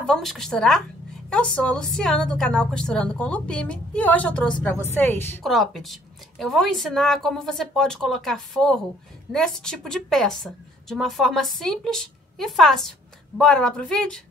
vamos costurar? Eu sou a Luciana do canal Costurando com Lupime e hoje eu trouxe para vocês cropped. Eu vou ensinar como você pode colocar forro nesse tipo de peça, de uma forma simples e fácil. Bora lá pro vídeo?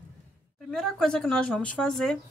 Primeira coisa que nós vamos fazer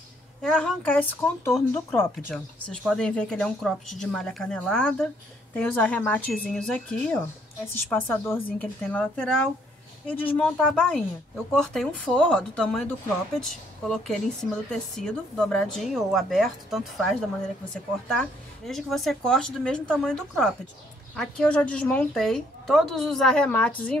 é arrancar esse contorno do cropped, ó. Vocês podem ver que ele é um cropped de malha canelada, tem os arrematezinhos aqui, ó, esse espaçadorzinho que ele tem na lateral, e desmontar a bainha. Eu cortei um forro ó, do tamanho do cropped, coloquei ele em cima do tecido, dobradinho ou aberto, tanto faz da maneira que você cortar, desde que você corte do mesmo tamanho do cropped. Aqui eu já desmontei todos os arremates em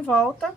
volta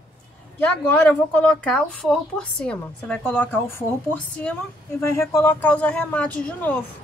e agora eu vou colocar o forro por cima. Você vai colocar o forro por cima e vai recolocar os arremates de novo.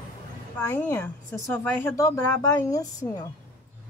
Bainha, você só vai redobrar a bainha assim, ó.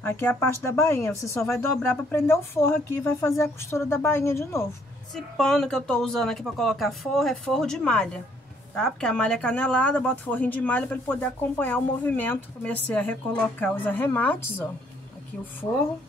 Aqui é a parte da bainha, você só vai dobrar para prender o forro aqui e vai fazer a costura da bainha de novo. Esse pano que eu tô usando aqui para colocar forro é forro de malha, tá? Porque a malha é canelada, bota forrinho de malha para ele poder acompanhar o movimento. Comecei a recolocar os arremates, ó. Aqui o forro.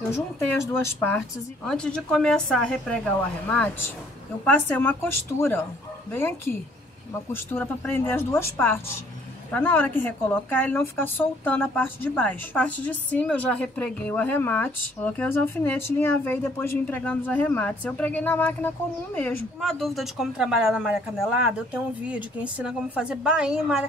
Eu juntei as duas partes antes de começar a repregar o arremate, eu passei uma costura, ó, bem aqui. Uma costura para prender as duas partes. Pra na hora que recolocar, ele não ficar soltando a parte de baixo. A parte de cima eu já repreguei o arremate. Coloquei os alfinetes, linhavei e depois vim pregando os arremates. Eu preguei na máquina comum mesmo. Uma dúvida de como trabalhar na malha canelada, eu tenho um vídeo que ensina como fazer bainha em malha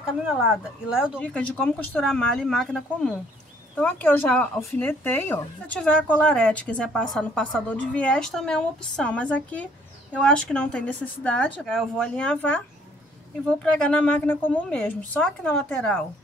canelada. E lá eu dou dicas de como costurar malha em máquina comum. Então aqui eu já alfinetei, ó. Se tiver a colarete, quiser passar no passador de viés, também é uma opção. Mas aqui eu acho que não tem necessidade. Eu vou alinhavar e vou pregar na máquina comum mesmo. Só aqui na lateral,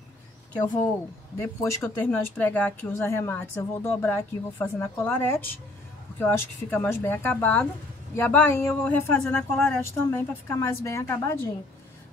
que eu vou, depois que eu terminar de pregar aqui os arremates, eu vou dobrar aqui e vou fazer na colarete, porque eu acho que fica mais bem acabado. E a bainha eu vou refazer na colarete também para ficar mais bem acabadinho.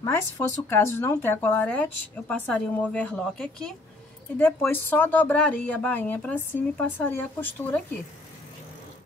Mas se fosse o caso de não ter a colarete, eu passaria um overlock aqui e depois só dobraria a bainha para cima e passaria a costura aqui.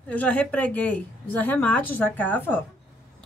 Eu já repreguei os arremates da cava, ó.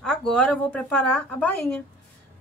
Agora eu vou preparar a bainha.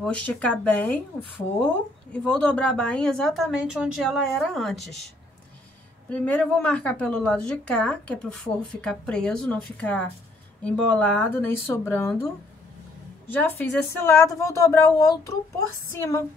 Vou esticar bem o forro e vou dobrar a bainha exatamente onde ela era antes. Primeiro eu vou marcar pelo lado de cá, que é para o forro ficar preso, não ficar embolado nem sobrando. Já fiz esse lado, vou dobrar o outro por cima,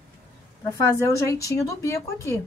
para fazer o jeitinho do bico aqui.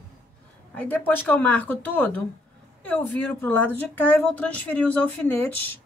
Aí depois que eu marco tudo, eu viro pro lado de cá e vou transferir os alfinetes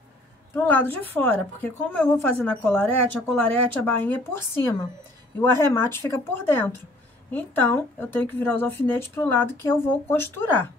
pro lado de fora, porque como eu vou fazer na colarete, a colarete, a bainha é por cima e o arremate fica por dentro. Então, eu tenho que virar os alfinetes para o lado que eu vou costurar.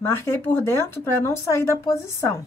Marquei por dentro para não sair da posição.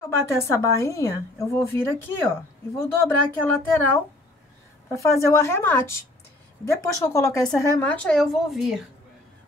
eu bater essa bainha, eu vou vir aqui, ó, e vou dobrar aqui a lateral para fazer o arremate. Depois que eu colocar esse arremate, aí eu vou vir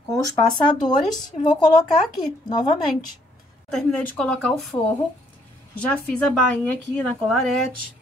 com os passadores e vou colocar aqui, novamente. Terminei de colocar o forro, já fiz a bainha aqui na colarete,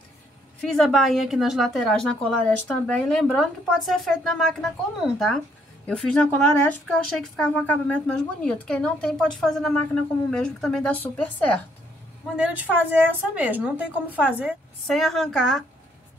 Fiz a bainha aqui nas laterais na colarete também, lembrando que pode ser feito na máquina comum, tá? Eu fiz na colarete porque eu achei que ficava um acabamento mais bonito. Quem não tem pode fazer na máquina comum mesmo, que também dá super certo. Maneira de fazer é essa mesmo, não tem como fazer sem arrancar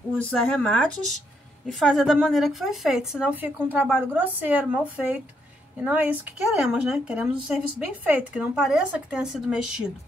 os arremates e fazer da maneira que foi feito, senão fica um trabalho grosseiro, mal feito. E não é isso que queremos, né? Queremos um serviço bem feito, que não pareça que tenha sido mexido.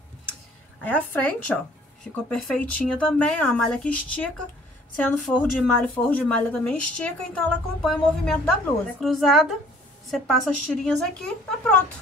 Aí a frente, ó, Ficou perfeitinha também, ó, a malha que estica. Sendo forro de malha, forro de malha também estica, então ela acompanha o movimento da blusa. É cruzada, você passa as tirinhas aqui, tá pronto.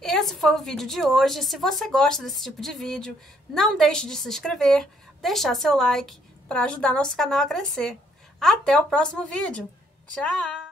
Esse foi o vídeo de hoje. Se você gosta desse tipo de vídeo, não deixe de se inscrever, deixar seu like para ajudar nosso canal a crescer. Até o próximo vídeo. Tchau!